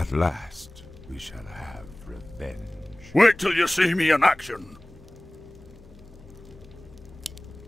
At last, we shall have revenge. Wait till you see me in action.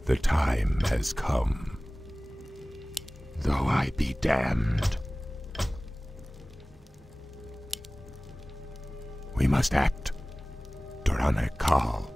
The time has come. Though I be damned. We must act. Durana Kal.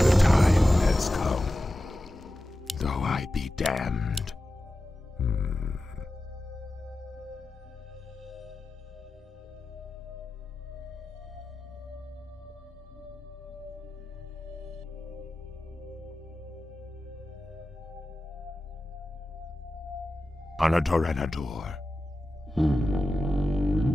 The time has come. Though I be damned.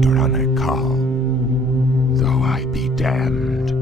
Durana Kal. Though I be damned.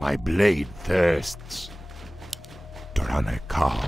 My blade thirsts. Durana Kal.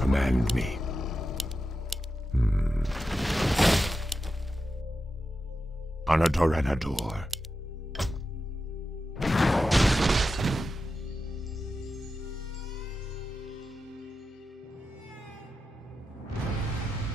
Command me. Anadoranador.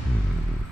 Hmm.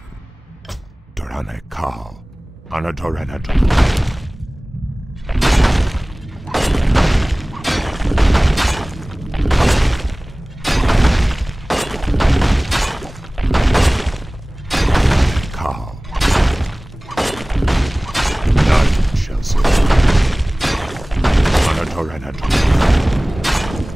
Durana Kal. Anadoranador. Kal.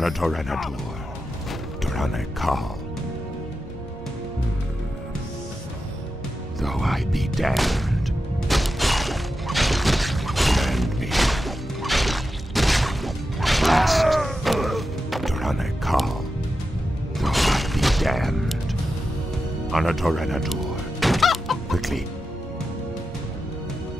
Anadoranador. Durana Kal. Hmm. Though I be damned. Command me. Last. Kal. Though I be damned. Anadoranador.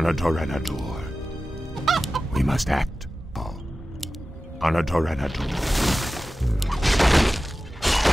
Anadoranador. We must act. Anadoranador.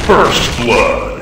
First blood.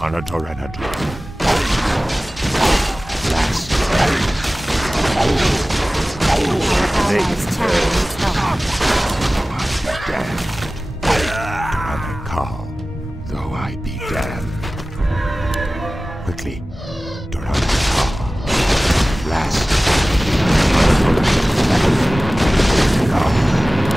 Anatoranador. Last. They. Damn.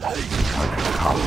Come.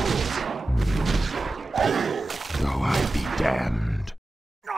Though I be damned.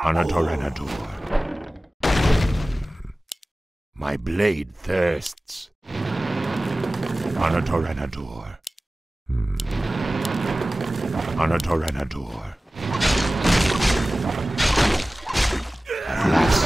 Anatorenador, My blade thirsts. Anatorenador, hmm. Anatorenador. Anatorenator. Alas.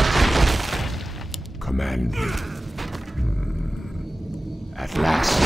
Command me. At last,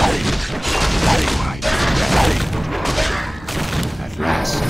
At last,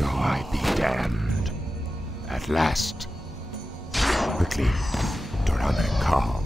though I be damned. At last, quickly, Doran and Carl.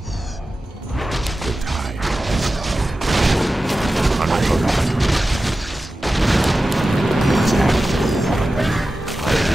The time is come. Uncovered.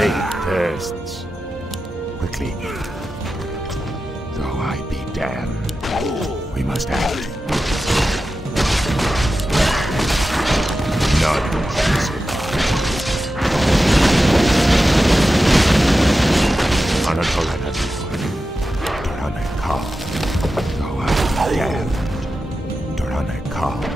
It's thirsts. Quickly, though I be damned. We must act. None,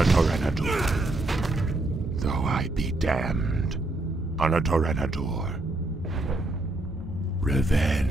on though I be damned, on a Torrenadur. Revenge.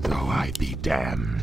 Though I be damned.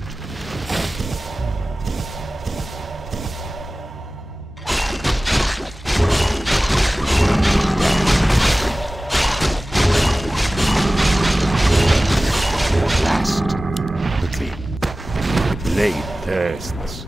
Thirsts.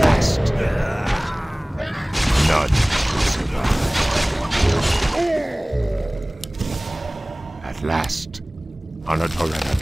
Last, none survive. At last, on.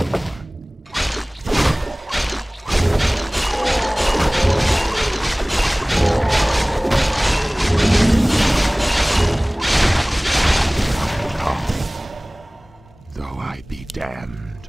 Be damned,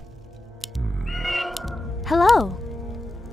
hmm. Hello.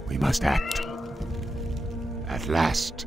we must act. At last,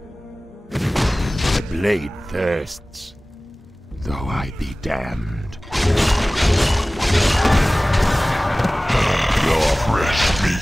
the blade thirsts, though I be damned. Your Fresh meat.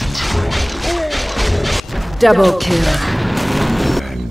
Double kill.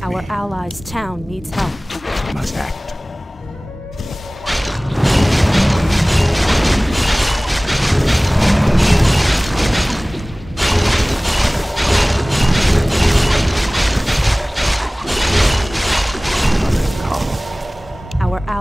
Our me allies' town needs help. must act.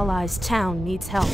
Allies' town needs help.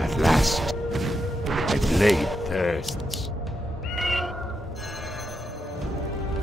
at last, my blade thirsts.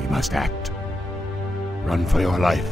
We must act. Run for your life.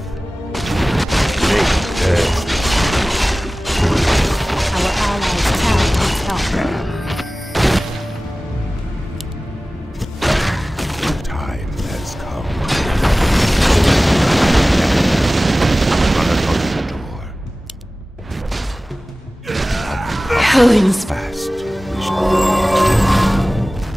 Killing spree.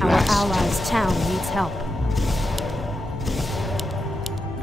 Our allies' town needs help.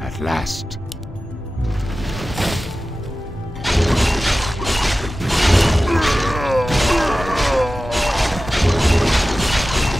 At last.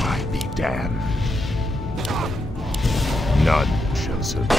I be damned. None shall survive.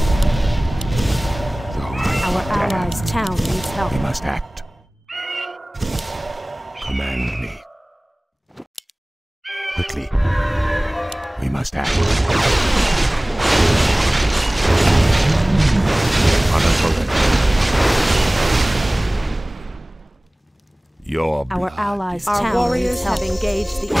Our, allies' Our warriors have engaged the enemy.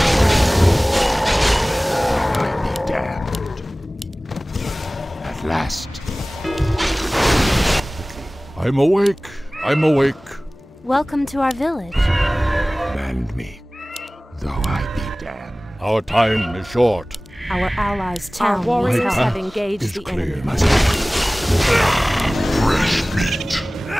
I be damned. At last. I'm awake. I'm awake. Welcome to our village. Command me, though I be damned. Our time is short. Our allies' town Our warriors have engaged the clear. enemy.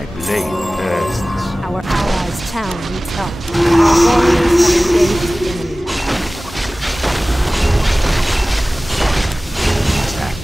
I blame. Uh, Our allies' town needs help. Our warriors have.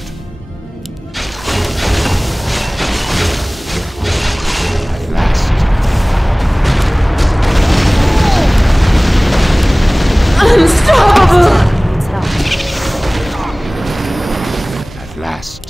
Unstoppable! At last,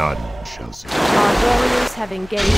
None shall survive. Our warriors have engaged in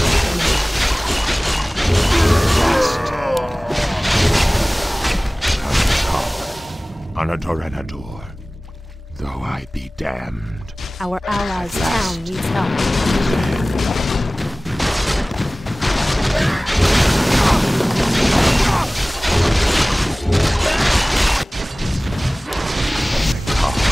On a Torenador, though I be damned. Our allies' town needs help.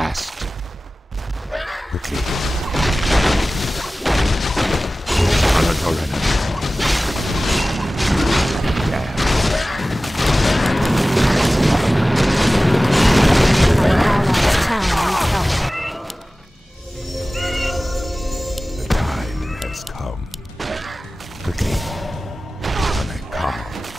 last.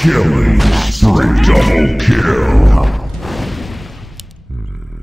Killing spree double kill. Hmm.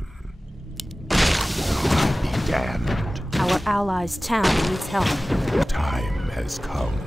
Be damned. Our allies' town needs help. The time has come.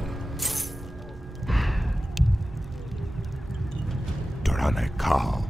Doranekal.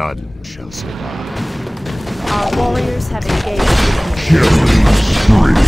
none shall survive. Our warriors have engaged. Killing spree.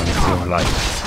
Until your life.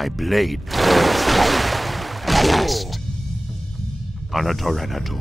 My blade falls at last. On a Tyrannodor.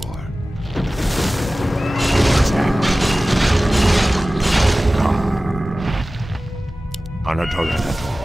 On a Tyrannodor.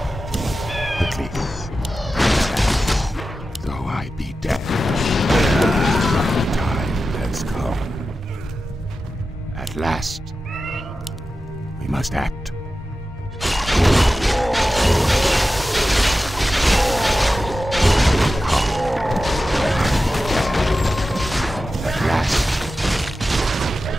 Quickly. Though I be dead. My time has come. At last. We must act.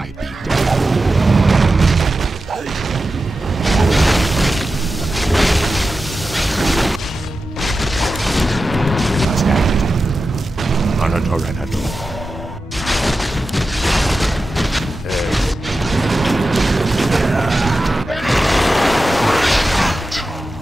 I be.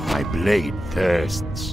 My blade thirsts.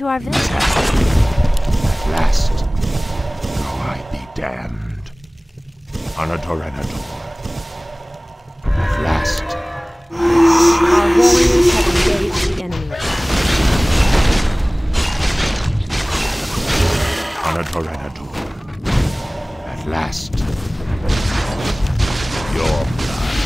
To our village. At last. Though I be damned. On a Tyrannodor. At last. Our warriors have engaged the enemy. on a Tyrannodor. At last. Your blood.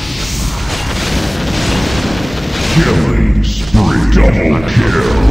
Killing spree. Double kill.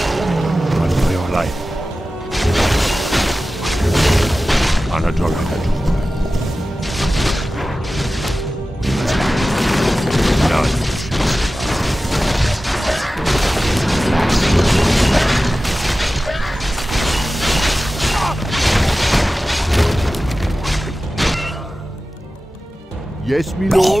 Yes, me lord.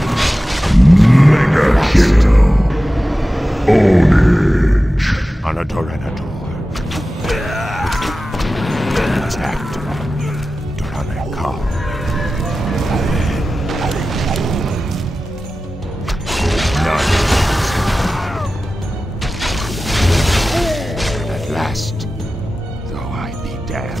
I be damned.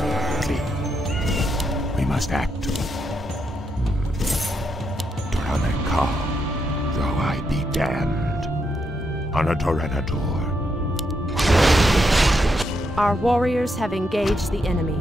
My blade we must act. Tyrannodor, though I be damned. On a Tyrannodor. Our warriors have engaged the enemy.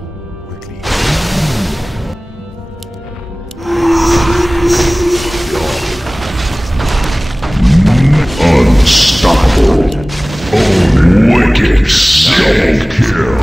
Wicked double kill.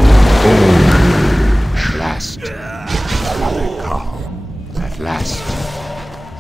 At last, Tyrannodor. At last,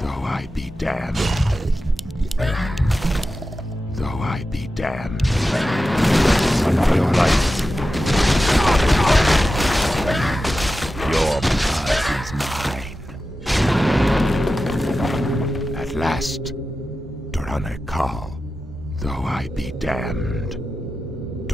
though I be damned. Though I be damned. For your life. Your blood is mine. At last, Doranekal, though I be damned,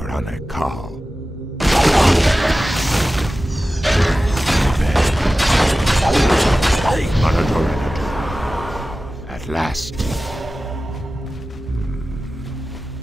Doranekal. Anatoranador. At last.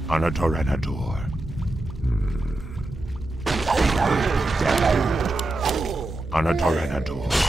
Anatoranador. Anatoranador.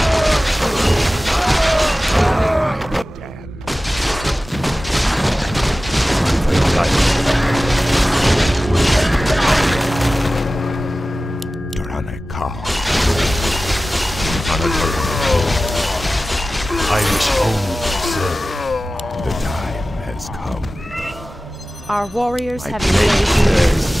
Our warriors My have blade engaged.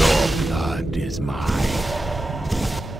Your blood is mine.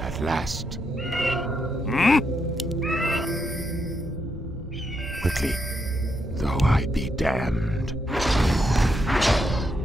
At last. Hmm? Quickly, though I be damned.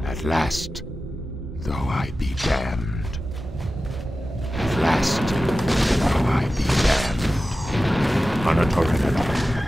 At last, though I be damned. At last, though I be damned. Anatoranador.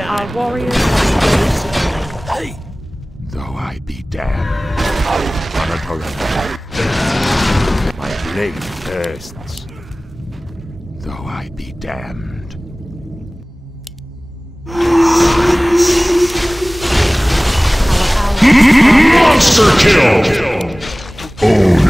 Take your Our time. warriors have engaged. Though I be damned, Anatoranador. My blade thirsts. Though I be damned. Monster kill! Ownage.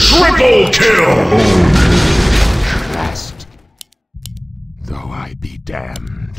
Triple kill! last. Though I be damned,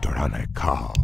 Doranekal,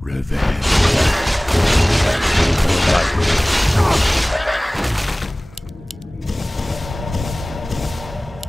revenge.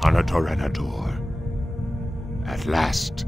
Anatoranador. At last.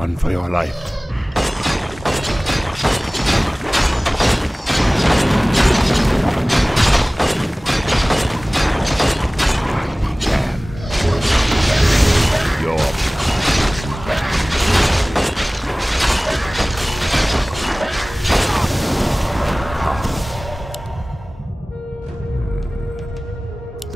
Run for your life.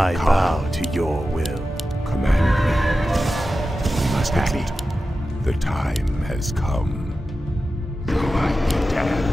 I bow to your will. Command me. We must act. The time has come. Though I be damned.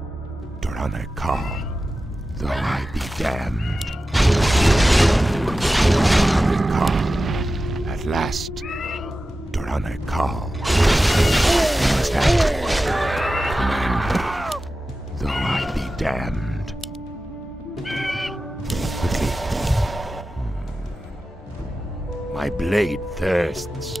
Blade thirsts.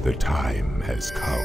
The time has come.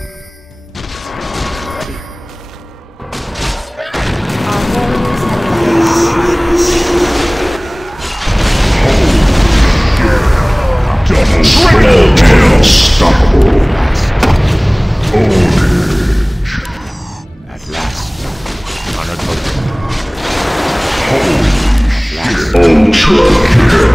Double kill!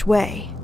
which way.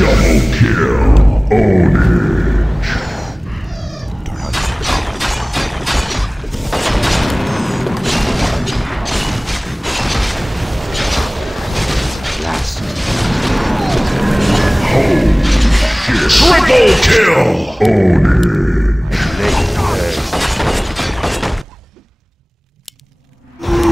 Double kill! Own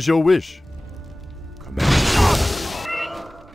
is your wish? Commander.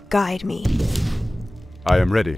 Guide me. I am ready.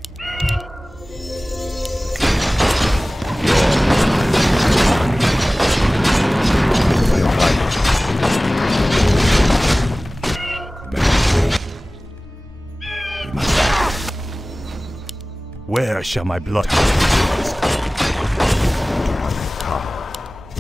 Where shall my blood?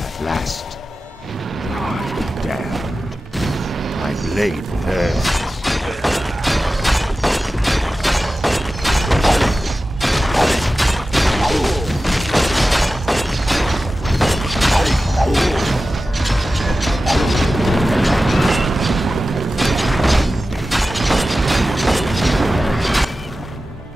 At last, my death my blade there. Uh,